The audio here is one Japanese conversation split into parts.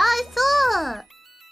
あそう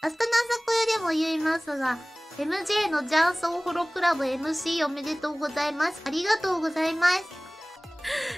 明日の朝小屋でも言いますが、MJ のジャンソンホロクラブ MC おめでとうございます。ありがとうございます。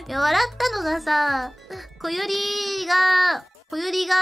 いや、笑ったのがさ、小よりが、小よりが、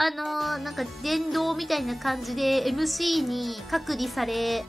あのー、なんか電動みたいな感じで MC に隔離され、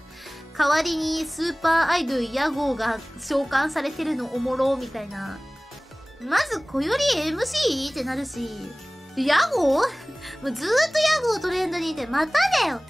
代わりにスーパーアイドル屋号が召喚されてるのおもろみたいな。まず小より MC? ってなるし、屋号もうずーっと屋号トレンドにいて、まただよ。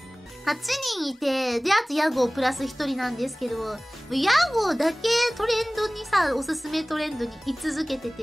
8人いて、で、あとヤゴプラス1人なんですけど、もう屋号だけトレンドにさ、おすすめトレンドに居続けてて、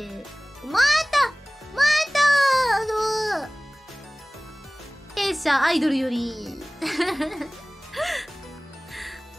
またまたあのー弊社アイドルより。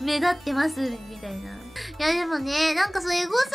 目立ってます、みたいな。いや、でもね、なんかそう、エゴサ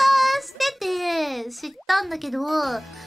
してて知ったんだけど、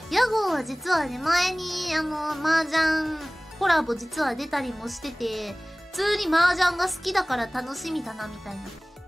屋号は実はね、前に、あの、麻雀コラボ実は出たりもしてて、普通に麻雀が好きだから楽しみだな、みたいな。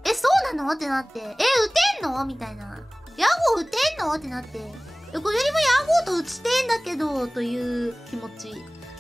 え、そうなの？ってなって。え、打てんの？みたいな。屋号打てんの？ってなって。え、こよりも屋号と打ちてんだけど、という気持ち。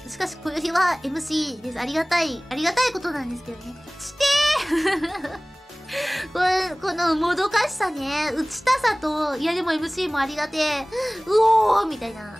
しかし、こよりは MC です。ありがたい、ありがたいことなんですけどね。して これ、このもどかしさね、打ちたさと、いやでも MC もありがてえ、うおーみたいな。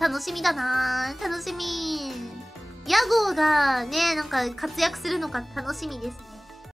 楽しみだな楽しみ。屋号がね、なんか活躍するのか楽しみですね。